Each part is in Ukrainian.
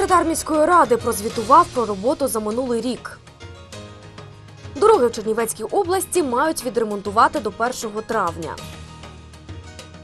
Секретар міської ради прозвітував про роботу за минулий рік. Дороги в Чернівецькій області мають відремонтувати до 1 травня.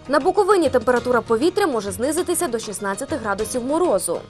На Буковині температура повітря може знизитися до 16 градусів морозу.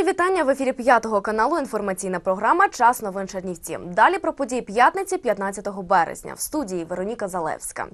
Мої вітання в ефірі п'ятого каналу. Інформаційна програма Час новин Чернівці. Далі про події п'ятниці, 15 березня. В студії Вероніка Залевська.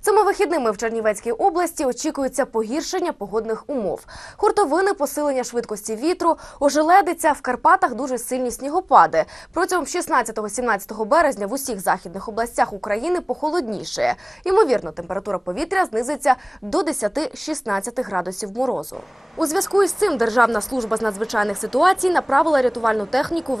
Цими вихідними в Чернівецькій області очікується погіршення погодних умов. Хуртовини, посилення швидкості вітру, ожеледиця в Карпатах дуже сильні снігопади. Протягом 16-17 березня в усіх західних областях України похолодніше. Ймовірно, температура повітря знизиться до 10-16 градусів морозу. У зв'язку із цим Державна служба з надзвичайних ситуацій направила рятувальну техніку в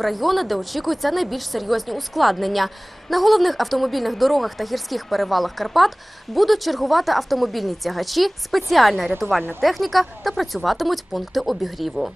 райони, де очікуються найбільш серйозні ускладнення. На головних автомобільних дорогах та гірських перевалах Карпат будуть чергувати автомобільні тягачі, спеціальна рятувальна техніка та працюватимуть пункти обігріву.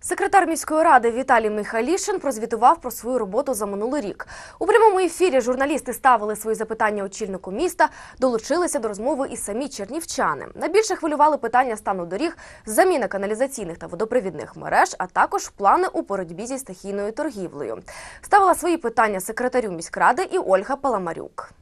Секретар міської ради Віталій Михайлішин прозвітував про свою роботу за минулий рік. У прямому ефірі журналісти ставили свої запитання очільнику міста, долучилися до розмови і самі чернівчани. Найбільше хвилювали питання стану доріг, заміна каналізаційних та водопровідних мереж, а також плани у боротьбі зі стихійною торгівлею. Ставила свої питання секретарю міськради і Ольга Паламарюк.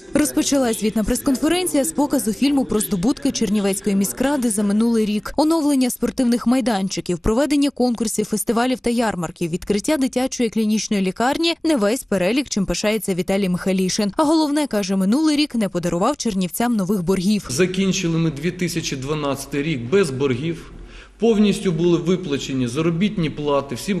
Розпочалась звітна прес-конференція з показу фільму про здобутки Чернівецької міськради за минулий рік, оновлення спортивних майданчиків, проведення конкурсів, фестивалів та ярмарків, відкриття дитячої клінічної лікарні не весь перелік, чим пишається Віталій Михайлішин. А головне каже, минулий рік не подарував чернівцям нових боргів. Закінчили ми 2012 рік без боргів. Повністю були виплачені заробітні плати всім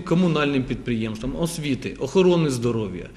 комунальним підприємствам, освіти, охорони здоров'я.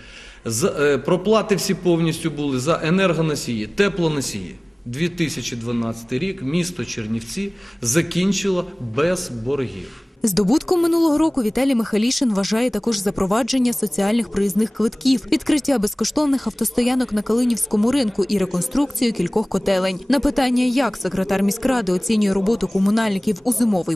Е, Проплати всі повністю були за енергоносії, теплоносії. 2012 рік місто Чернівці закінчило без боргів. Здобутком минулого року Віталій Михайлішин вважає також запровадження соціальних проїзних квитків, відкриття безкоштовних автостоянок на Калинівському ринку і реконструкцію кількох котелень. На питання, як секретар міськради оцінює роботу комунальників у зимовий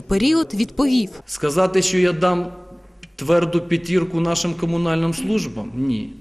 період, відповів. Сказати, що я дам тверду п'ятірку нашим комунальним службам? Ні.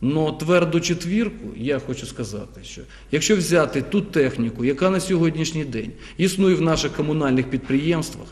Но тверду четвірку я хочу сказати, що якщо взяти ту техніку, яка на сьогоднішній день існує в наших комунальних підприємствах,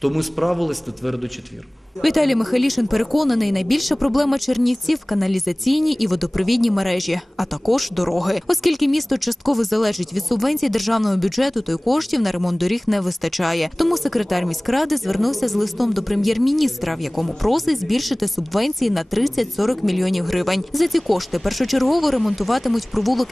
то ми справились на тверду четвірку. Віталій Михайлішин переконаний, найбільша проблема чернівців каналізаційні і водопровідні мережі, а також дороги. Оскільки місто частково залежить від субвенцій державного бюджету, то й коштів на ремонт доріг не вистачає. Тому секретар міськради звернувся з листом до прем'єр-міністра, в якому просить збільшити субвенції на 30-40 мільйонів гривень. За ці кошти першочергово ремонтуватимуть провулок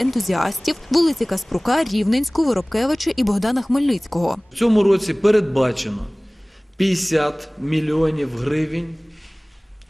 ентузіастів, вулиці Каспрука, Рівненську, Воробкевича і Богдана Хмельницького. В цьому році передбачено 50 мільйонів гривень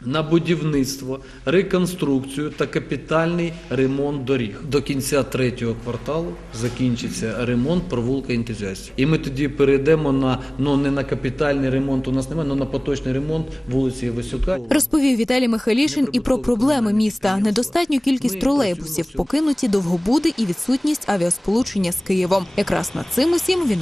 на будівництво, реконструкцію та капітальний ремонт доріг. До кінця третього кварталу закінчиться ремонт провулка ентузіастів. І ми тоді перейдемо на ну не на капітальний ремонт. У нас немає, але на поточний ремонт вулиці Васюка. Розповів Віталій Михайлішин і про проблеми міста: недостатню кількість тролейбусів, покинуті довгобуди і відсутність авіасполучення з Києвом. Якраз над цим усім він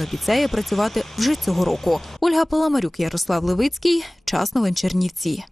обіцяє працювати вже цього року. Ольга Паламарюк, Ярослав Левицький, час новин Чернівці.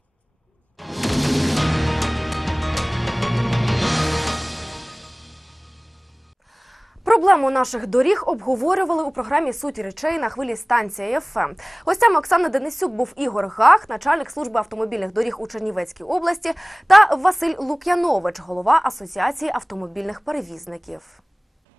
Проблему наших доріг обговорювали у програмі Суть речей на хвилі станція ФМ. Гостями Оксани Денисюк був Ігор Гах, начальник служби автомобільних доріг у Чернівецькій області, та Василь Лук'янович, голова Асоціації автомобільних перевізників.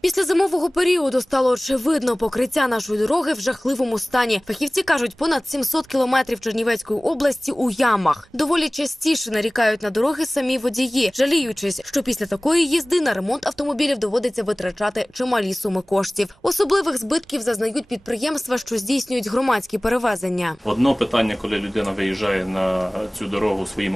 Після зимового періоду стало очевидно покриття нашої дороги в жахливому стані. Фахівці кажуть, понад 700 кілометрів Чернівецької області у ямах. Доволі частіше нарікають на дороги самі водії, жаліючись, що після такої їзди на ремонт автомобілів доводиться витрачати чималі суми коштів. Особливих збитків зазнають підприємства, що здійснюють громадські перевезення. Одно питання, коли людина виїжджає на цю дорогу своїм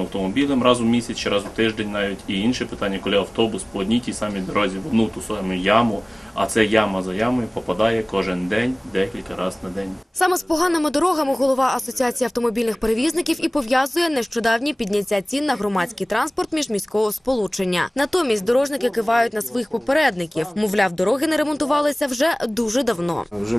автомобілем раз у місяць чи раз у тиждень навіть. І інше питання, коли автобус по одній тій самій дорозі в одну ту саму яму, а це яма за ямою попадає кожен день, декілька разів на день. Саме з поганими дорогами голова Асоціації автомобільних перевізників і пов'язує нещодавнє підняття цін на громадський транспорт міжміського сполучення. Натомість дорожники кивають на своїх попередників. Мовляв, дороги не ремонтувалися вже дуже давно. Вже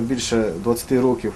більше 20 років,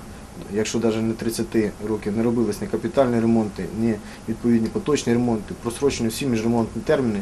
якщо навіть не 30 років, не робились ні капітальні ремонти, ні відповідні поточні ремонти, просрочені всі міжремонтні терміни,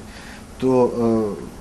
то е,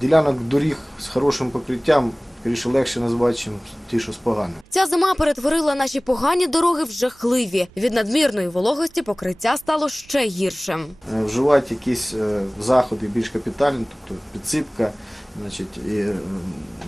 Ділянок доріг з хорошим покриттям, скоріше легше назвати, ніж ті, що з поганим. Ця зима перетворила наші погані дороги в жахливі. Від надмірної вологості покриття стало ще гіршим. Е, Вживати якісь е, заходи більш капітальні, тобто підсипка, значить, і е,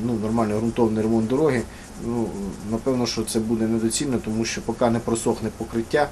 ну, нормальний ґрунтовний ремонт дороги. Ну, напевно, що це буде недоцільно, тому що поки не просохне покриття,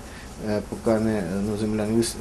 поки не е, ну, земля не вис...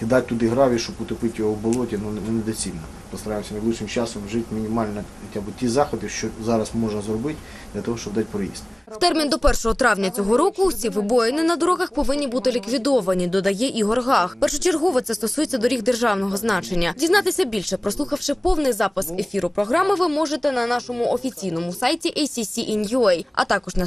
кидати туди гравій, щоб утопити його в болоті, ну не- недоцільно. Постараємося найближчим часом вжити мінімально хоча б ті заходи, що зараз можна зробити для того, щоб дати проїзд. В термін до 1 травня цього року усі вибоїни на дорогах повинні бути ліквідовані, додає Ігор Гах. Першочергово це стосується доріг державного значення. Дізнатися більше, прослухавши повний запис ефіру програми, ви можете на нашому офіційному сайті ACC.in.ua, а також на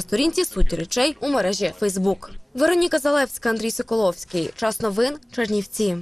сторінці Суть речей у мережі Facebook. Вероніка Залевська, Андрій Соколовський. Час новин Чернівці.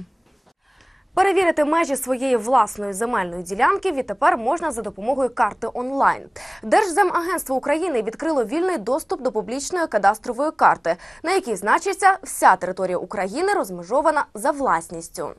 Перевірити межі своєї власної земельної ділянки відтепер можна за допомогою карти онлайн. Держземагентство України відкрило вільний доступ до публічної кадастрової карти, на якій значиться вся територія України розмежована за власністю.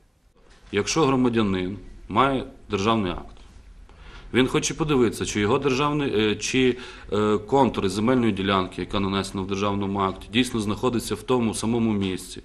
Якщо громадянин має державний акт, він хоче подивитися, чи його державний е, чи е, контури земельної ділянки, яка нанесена в державному акті, дійсно знаходиться в тому самому місці.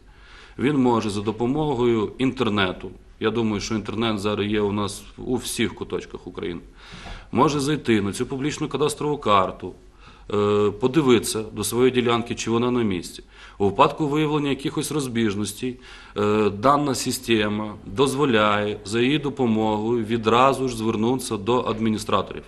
Він може за допомогою інтернету. Я думаю, що інтернет зараз є у нас у всіх куточках України. Може зайти на цю публічну кадастрову карту, е, подивитися до своєї ділянки, чи вона на місці. У випадку виявлення якихось розбіжностей е, дана система дозволяє за її допомогою відразу ж звернутися до адміністраторів.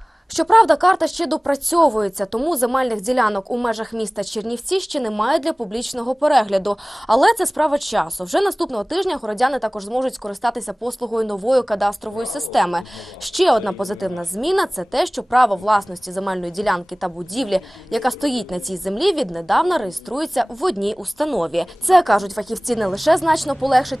Щоправда, карта ще допрацьовується, тому земельних ділянок у межах міста Чернівці ще немає для публічного перегляду. Але це справа часу. Вже наступного тижня городяни також зможуть скористатися послугою нової кадастрової системи. Ще одна позитивна зміна це те, що право власності земельної ділянки та будівлі, яка стоїть на цій землі, віднедавна реєструється в одній установі. Це кажуть фахівці, не лише значно полегшить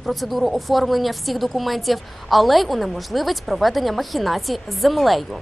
процедуру оформлення всіх документів, але й унеможливить проведення махінацій з землею.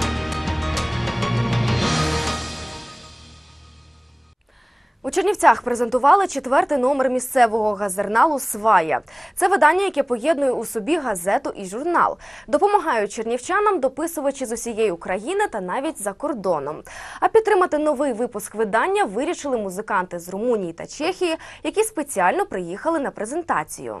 У Чернівцях презентували четвертий номер місцевого газерналу Свая. Це видання, яке поєднує у собі газету і журнал. Допомагають чернівчанам дописувачі з усієї України та навіть за кордоном. А підтримати новий випуск видання вирішили музиканти з Румунії та Чехії, які спеціально приїхали на презентацію.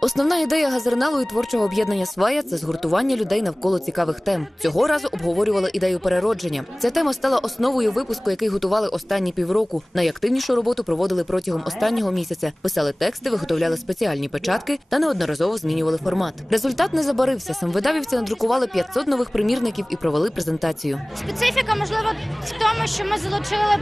Основна ідея газерналу і творчого об'єднання Свая це згуртування людей навколо цікавих тем. Цього разу обговорювали ідею переродження. Ця тема стала основою випуску, який готували останні півроку. Найактивнішу роботу проводили протягом останнього місяця. Писали тексти, виготовляли спеціальні печатки та неодноразово змінювали формат. Результат не забарився. Самвидавівці надрукували 500 нових примірників і провели презентацію. Специфіка можливо в тому, що ми залучили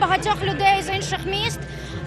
багатьох людей з інших міст.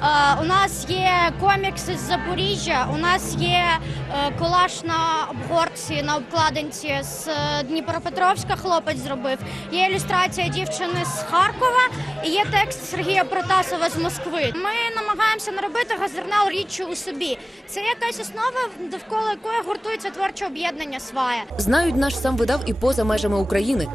Е, У нас є комікси з Запоріжжя, у нас є е, колаж на обгортці на обкладинці з е, Дніпропетровська. Хлопець зробив. Є ілюстрація дівчини з Харкова і є текст Сергія Протасова з Москви. Ми намагаємося не робити газернал річчю у собі. Це якась основа, довкола якої гуртується творче об'єднання свая. Знають наш сам видав і поза межами України.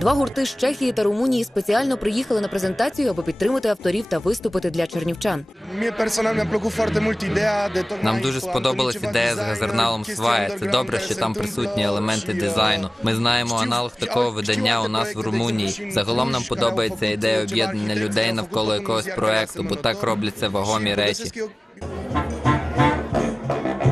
Два гурти з Чехії та Румунії спеціально приїхали на презентацію, аби підтримати авторів та виступити для чернівчан. Mie персонально foarte mult ideea de Нам дуже сподобалась ідея з газерналом Свая. Це добре, що там присутні елементи дизайну. Ми знаємо аналог такого видання у нас в Румунії. Загалом нам подобається ідея об'єднання людей навколо якогось проекту, бо так робляться вагомі речі.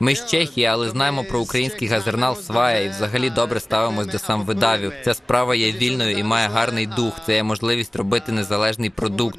Ми з Чехії, але знаємо про український газернал Свая і взагалі добре ставимось до самвидавів. Ця справа є вільною і має гарний дух. Це є можливість робити незалежний продукт.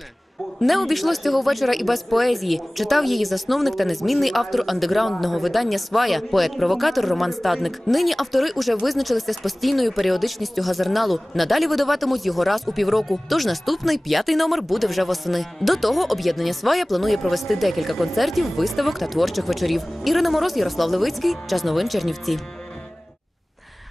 Не обійшлось цього вечора і без поезії. Читав її засновник та незмінний автор андеграундного видання Свая, поет-провокатор Роман Стадник. Нині автори уже визначилися з постійною періодичністю газерналу. Надалі видаватимуть його раз у півроку. Тож наступний п'ятий номер буде вже восени. До того об'єднання Свая планує провести декілька концертів, виставок та творчих вечорів. Ірина Мороз, Ярослав Левицький, час новин Чернівці.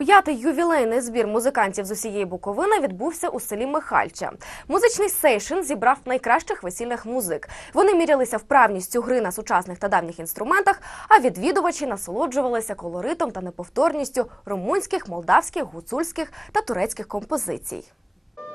П'ятий ювілейний збір музикантів з усієї Буковини відбувся у селі Михальча. Музичний сейшн зібрав найкращих весільних музик. Вони мірялися вправністю гри на сучасних та давніх інструментах, а відвідувачі насолоджувалися колоритом та неповторністю румунських, молдавських, гуцульських та турецьких композицій.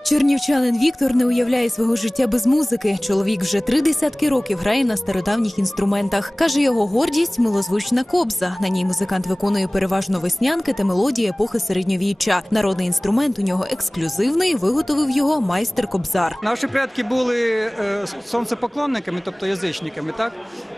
Чернівчанин Віктор не уявляє свого життя без музики. Чоловік вже три десятки років грає на стародавніх інструментах. Каже, його гордість милозвучна кобза. На ній музикант виконує переважно веснянки та мелодії епохи середньовіччя. Народний інструмент у нього ексклюзивний. Виготовив його майстер Кобзар. Наші предки були е, сонцепоклонниками, тобто язичниками. Так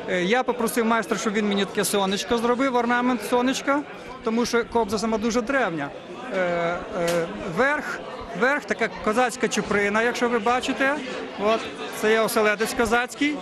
Е, я попросив майстра, щоб він мені таке сонечко зробив, орнамент сонечка, тому що кобза сама дуже древня. Е, верх, верх така козацька чуприна, якщо ви бачите. От це є оселедець козацький.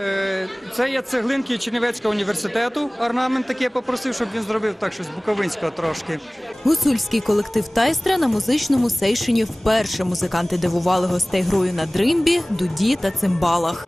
Е, Це є цеглинки Чернівецького університету. Орнамент такий я попросив, щоб він зробив так щось буковинського трошки. Гуцульський колектив Тайстра на музичному сейшені вперше музиканти дивували гостей грою на дримбі, дуді та цимбалах.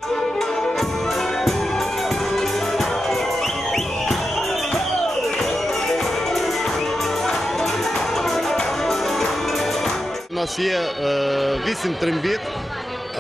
Нас є е, вісім трембіт.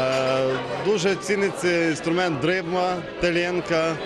Е, дуже ціниться інструмент дрибма, теленка,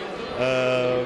е,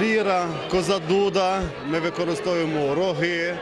ліра, козадуда. Ми використовуємо роги,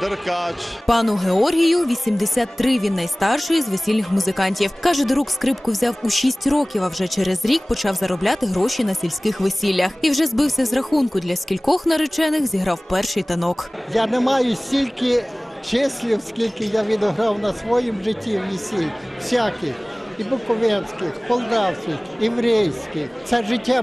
деркач. Пану Георгію 83, Він найстарший з весільних музикантів. Каже, до рук скрипку взяв у 6 років, а вже через рік почав заробляти гроші на сільських весіллях. І вже збився з рахунку для скількох наречених зіграв перший танок. Я не маю стільки числів, скільки я відіграв на своїм житті весіль, всяких. І буковинських, полдавських, єврейських. Це життя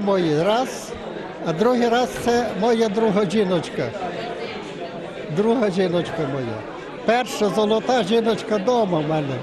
моє раз, а другий раз це моя друга жіночка. Друга жіночка моя. Перша золота жіночка вдома в мене,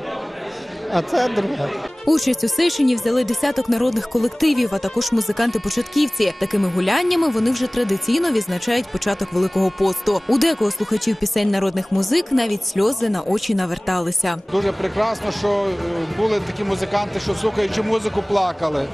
а це друга. Участь у сейшині взяли десяток народних колективів, а також музиканти-початківці. Такими гуляннями вони вже традиційно відзначають початок Великого посту. У декого слухачів пісень народних музик навіть сльози на очі наверталися. Дуже прекрасно, що е, були такі музиканти, що слухаючи музику, плакали.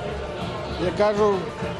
Я кажу,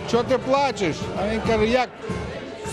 що ти плачеш? А він каже, як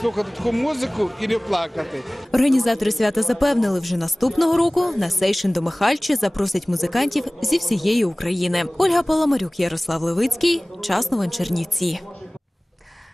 слухати таку музику і не плакати. Організатори свята запевнили, вже наступного року на сейшин до Михальчі запросять музикантів зі всієї України. Ольга Паламарюк, Ярослав Левицький. Час новин Чернівці.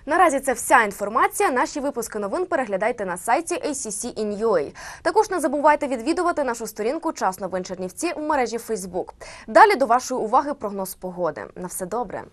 Наразі це вся інформація. Наші випуски новин переглядайте на сайті ACC.in.ua. Також не забувайте відвідувати нашу сторінку Час новин Чернівці в мережі Facebook. Далі до вашої уваги прогноз погоди. На все добре.